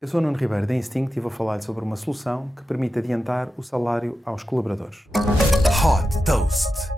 Eu sou o Nuno Ribeiro da Instinct e vou falar sobre uma solução que permite adiantar o salário aos colaboradores. Hot Toast.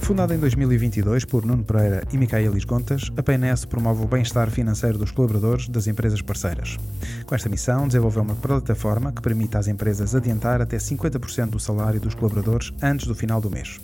Fundada em 2022 por Nuno Pereira e Micaelis Gontas, a PNS promove o bem-estar financeiro dos colaboradores das empresas parceiras. Com esta missão, desenvolveu uma plataforma que permite às empresas adiantar até 50% do salário dos colaboradores antes do final do mês.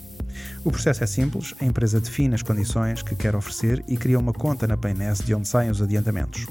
O processo é simples, a empresa define as condições que quer oferecer e cria uma conta na Paynest de onde saem os adiantamentos.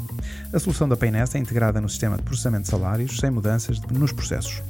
A solução da Paynest é integrada no sistema de processamento de salários, sem mudanças nos processos.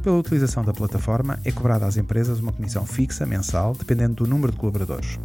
Pela utilização da plataforma, é cobrada às empresas uma comissão fixa mensal, dependendo do número de colaboradores.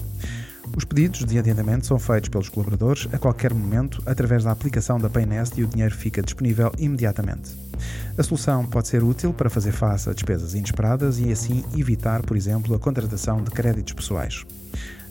Os pedidos de adiantamento são feitos pelos colaboradores a qualquer momento através da aplicação da Paynest e o dinheiro fica disponível imediatamente. A solução pode ser útil para fazer face a despesas inesperadas e assim evitar, por exemplo, a contratação de créditos pessoais.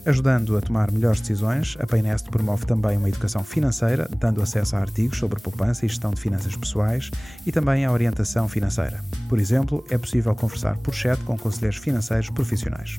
Ajudando a tomar melhores decisões, a Paynest promove também uma educação financeira, dando acesso a artigos sobre poupança e gestão de finanças pessoais e também a orientação financeira. Por exemplo, é possível conversar por chat com conselheiros financeiros profissionais.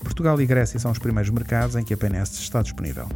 Portugal e Grécia são os primeiros mercados em que a Paynest está disponível.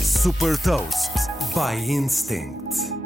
Super Toast by Instinct.